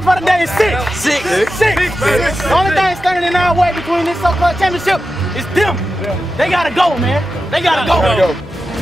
number for the day is six. Six. Six. Six. The only thing standing in our way between this so-called championship is them. They gotta go, man. They gotta go.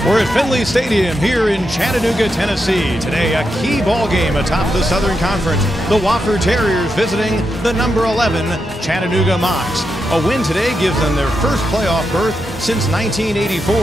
We're at Finley Stadium here in Chattanooga, Tennessee. Today, a key ball game atop the Southern Conference. The Wofford Terriers visiting the number 11 Chattanooga Mocs. A win today gives them their first playoff berth since 1984.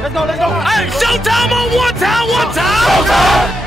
Let's go, let's go. Hey, showtime on one time, one time.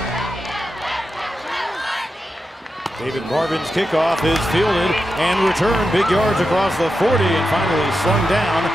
David Marvin's kickoff is fielded and returned big yards across the 40 and finally slung down.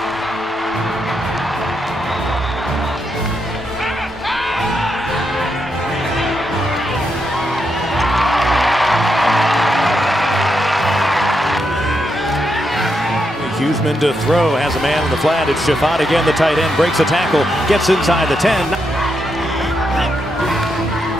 Huesman to throw, has a man in the flat. It's Shafat again, the tight end, breaks a tackle, gets inside the 10.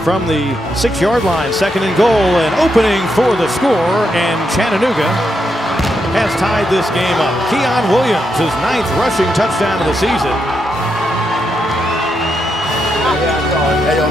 From the six yard line, second and goal, and opening for the score, and Chattanooga has tied this game up. Keon Williams, his ninth rushing touchdown of the season.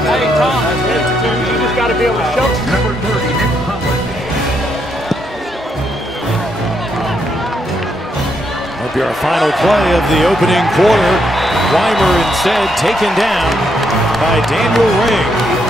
Hey, Tom, you just gotta be able to show. Number 30, Nick That'll be our final play of the opening quarter. Weimer instead taken down by Daniel Ring.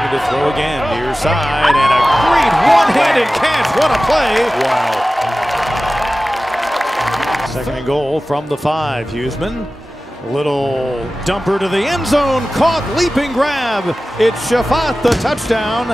Looking to throw again, near side, and a great one-handed catch. What a play! Wow. Second and goal from the five. Huesman Little dumper to the end zone, caught, leaping grab. It's Shafat the touchdown,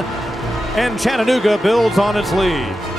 and Chattanooga builds on its lead.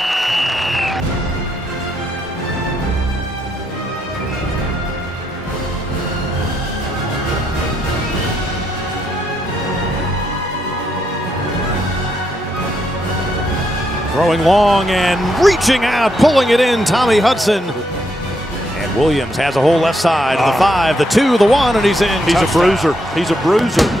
Throwing long and reaching out, pulling it in, Tommy Hudson. And Williams has a whole left side. The ah. five, the two, the one, and he's in. He's Touchdown. a bruiser. He's a bruiser.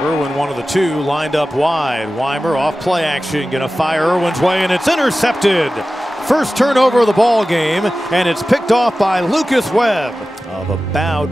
Irwin, one of the two, lined up wide. Weimer off play action, going to fire Irwin's way, and it's intercepted. First turnover of the ball game, and it's picked off by Lucas Webb of about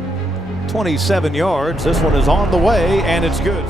27 yards. This one is on the way, and it's good.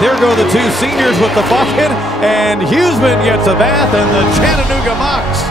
There go the two seniors with the bucket, and Huesman gets a bath, and the Chattanooga Mocs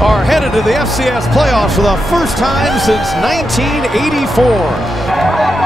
are headed to the FCS playoffs for the first time since 1984.